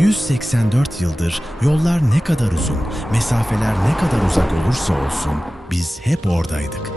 184 yıldır yollar ne kadar uzun, mesafeler ne kadar uzak olursa olsun biz hep oradaydık.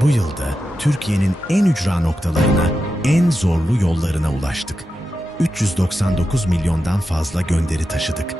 Bu yılda Türkiye'nin en ücra noktalarına, en zorlu yollarına ulaştık. 399 milyondan fazla gönderi taşıdık.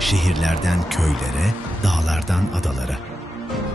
Şehirlerden köylere, dağlardan adalara.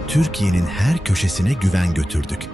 Türkiye'nin her köşesine güven götürdük.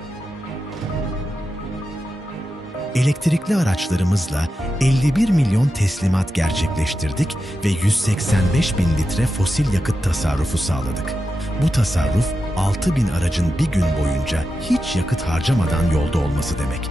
Elektrikli araçlarımızla 51 milyon teslimat gerçekleştirdik ve 185 bin litre fosil yakıt tasarrufu sağladık. Bu tasarruf 6 bin aracın bir gün boyunca hiç yakıt harcamadan yolda olması demek.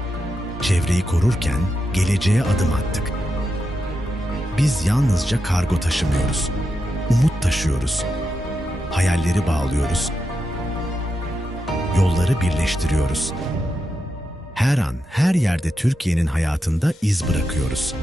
Çevreyi korurken geleceğe adım attık. Biz yalnızca kargo taşımıyoruz. Umut taşıyoruz. Hayalleri bağlıyoruz. Yolları birleştiriyoruz. Her an, her yerde Türkiye'nin hayatında iz bırakıyoruz.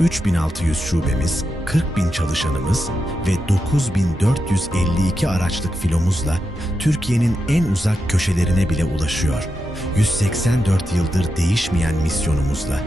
...3600 şubemiz, 40 bin çalışanımız ve 9452 araçlık filomuzla Türkiye'nin en uzak köşelerine bile ulaşıyor. 184 yıldır değişmeyen misyonumuzla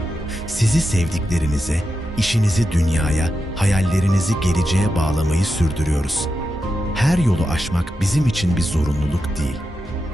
sizi sevdiklerinize, işinizi dünyaya, hayallerinizi geleceğe bağlamayı sürdürüyoruz. Her yolu aşmak bizim için bir zorunluluk değil,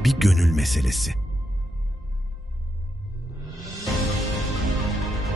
bir gönül meselesi.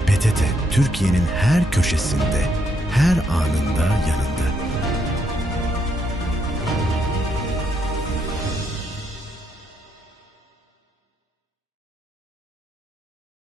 PTT, Türkiye'nin her köşesinde, her anında yanında.